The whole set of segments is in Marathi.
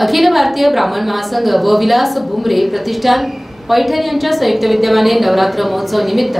अखिल भारतीय ब्राह्मण महासंघ व विलास भुमरे प्रतिष्ठान पैठण यांच्या संयुक्त विद्यमाने नवरात्र महोत्सव निमित्त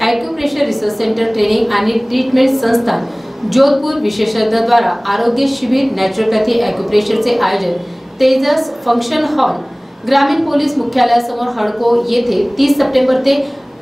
ॲक्युप्रेशर रिसर्च सेंटर ट्रेनिंग आणि ट्रीटमेंट संस्थान जोधपूर विशेषज्ञद्वारा आरोग्य शिबिर नॅचरोपॅथी ॲक्युप्रेशरचे आयोजन तेजस फंक्शन हॉल ग्रामीण पोलीस मुख्यालयासमोर हडको येथे तीस सप्टेंबर ते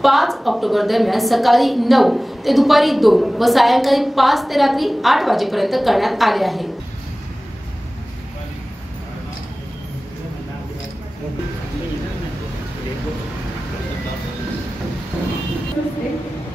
पाच ऑक्टोबर दरम्यान सकाळी नऊ ते दुपारी दोन व सायंकाळी पाच ते रात्री आठ वाजेपर्यंत करण्यात आले आहे.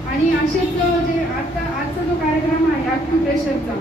आणि असेच जे आता आजचा जो कार्यक्रम आहे ॲक्युप्रेशरचा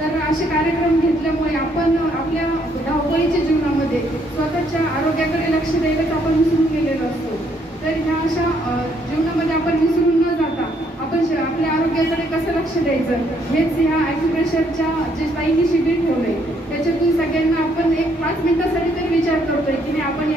तर असे कार्यक्रम घेतल्यामुळे आपण आपल्या धावपळीच्या जीवनामध्ये स्वतःच्या आरोग्याकडे लक्ष द्यायलाच आपण विसरून गेलेलो असतो. तर ह्या अशा जीवनामध्ये आपण विसरून न जाता आपण आपल्या आरोग्याकडे कसं लक्ष द्यायचं? हेच ह्या ॲक्युप्रेशरच्या जे ताईंनी शिबिर ठेवलंय त्याच्यातून सगळ्यांना आपण एक पाच मिनिटासाठी तरी विचार करतोय की नाही आपण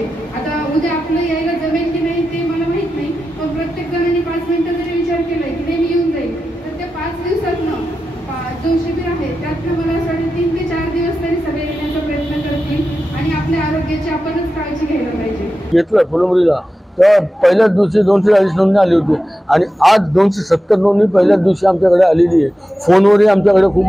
यायला पाहिजे आता उद्या आपलं यायला जमेल की नाही ते मला माहीत नाही पण प्रत्येक जणांनी पाच मिनिटं जरी विचार केलाय की नाही मी येऊन जाईल. तर त्या पाच दिवसातनं पा- जो शिबिर आहे त्यातनं मला असं वाटतं तीन ते चार दिवस तरी सगळे येण्याचा प्रयत्न करतील आणि आपल्या आरोग्याची आपणच काळजी घ्यायला पाहिजे. घेतलं फुलंबरीला. तर पहिल्याच दिवशी दोनशे चाळीस नोंदणी आली होती. आणि आज दोनशे सत्तर नोंदणी पहिल्याच दिवशी आमच्याकडे आलेली आहे. फोनवरही आमच्याकडे खूप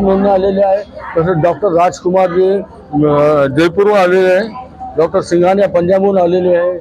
नोंदणी आलेल्या आहे तसंच डॉक्टर राजकुमार जे जयपूरवर आलेले आहे. डॉक्टर सिंघानिया पंजाबहून आलेले आहे.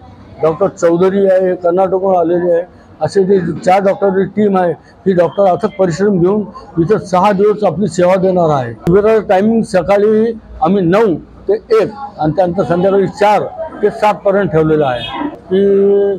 डॉक्टर चौधरी आहे कर्नाटकहून आलेले आहे. असे जे चार डॉक्टरची टीम आहे ती डॉक्टर अथक परिश्रम घेऊन इथं सहा दिवस आपली सेवा देणार आहे. शिबिराचं टायमिंग सकाळी आम्ही नऊ ते एक आणि त्यानंतर संध्याकाळी चार ते सातपर्यंत ठेवलेलं आहे. की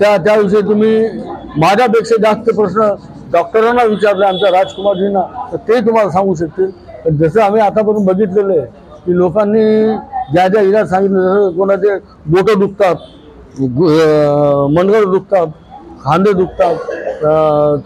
त्या त्याविषयी तुम्ही माझ्यापेक्षा जास्त प्रश्न डॉक्टरांना विचारले आमच्या राजकुमारजींना तर ते तुम्हाला सांगू शकतील. जसं आम्ही आतापर्यंत बघितलेलं आहे की लोकांनी ज्या ज्या इलाज सांगितलं कोणाचे बोटं दुखतात गु- मनगड दुखतात खांदे दुखतात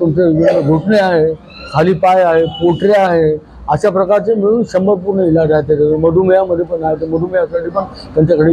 तुमचे घुटणे आहे खाली पाय आहे पोटऱ्या आहे अशा प्रकारचे मिळून शंभर पूर्ण इलाज आहे त्याच्यामध्ये मधुमेहामध्ये पण आहे तर मधुमेहासाठी पण त्यांच्याकडे